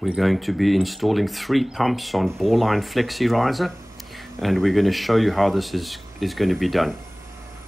We're going to be installing three pumps on Boreline Flexi Riser and we're going to show you how this is, is going to be done.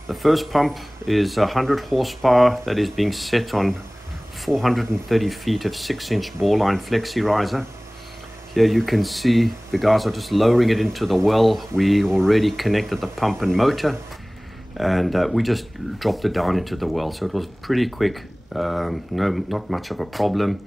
The first pump is 100 horsepower that is being set on 430 feet of 6 inch Boreline Flexi Riser. Here you can see the guys are just lowering it into the well. We already connected the pump and motor and uh, we just dropped it down into the well. So it was pretty quick, um, no, not much of a problem.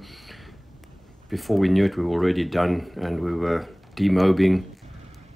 Before we knew it, we were already done and we were demobbing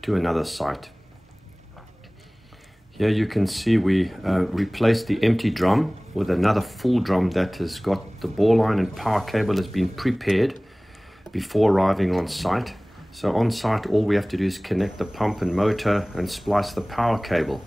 to another site. Here you can see we uh, replaced the empty drum with another full drum that has got the Boreline and power cable has been prepared before arriving on site. So on site all we have to do is connect the pump and motor and splice the power cable.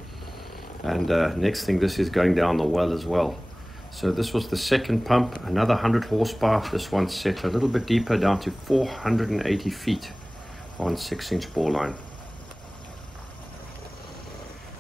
And uh, next thing this is going down the well as well. So this was the second pump, another 100 horsepower. This one set a little bit deeper down to 480 feet on 6 inch Boreline.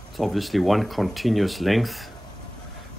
It's obviously one continuous length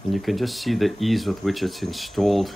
and you can just see the ease with which it's installed.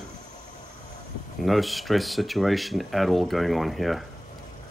No stress situation at all going on here.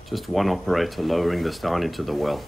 Just one operator lowering this down into the well.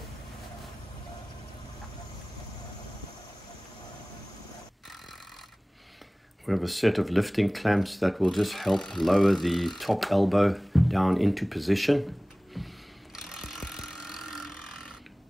We have a set of lifting clamps that will just help lower the top elbow down into position.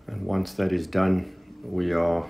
And once that is done, we are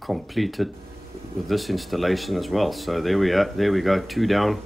completed with this installation as well. So there we are, there we go, two down.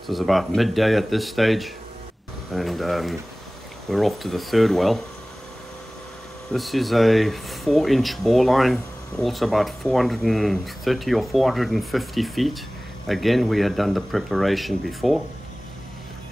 This is about midday at this stage and um, we're off to the third well. This is a four inch Boreline also about 430 or 450 feet. Again, we had done the preparation before.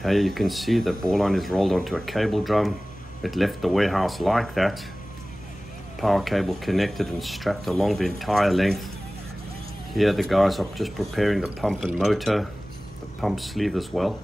Here you can see the Boreline is rolled onto a cable drum. It left the warehouse like that. Power cable connected and strapped along the entire length. Here the guys are just preparing the pump and motor, the pump sleeve as well.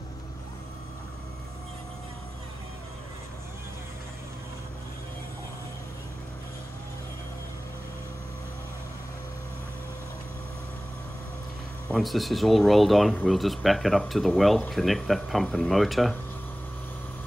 Once this is all rolled on, we'll just back it up to the well, connect that pump and motor,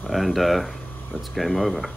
and uh, it's game over.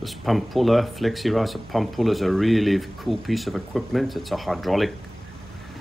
This pump puller, Flexi Riser pump puller is a really cool piece of equipment. It's a hydraulic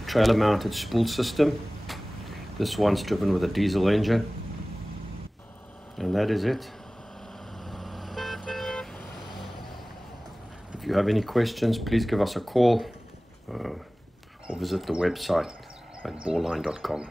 trailer mounted spool system this one's driven with a diesel engine. And that is it. If you have any questions, please give us a call uh, or visit the website at boreline.com.